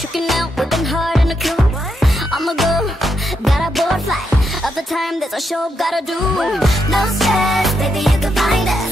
Tricking out, working hard in the crew. On the go, got a board flight. Of the time, there's a show, gotta do. No stress, baby, you can find us.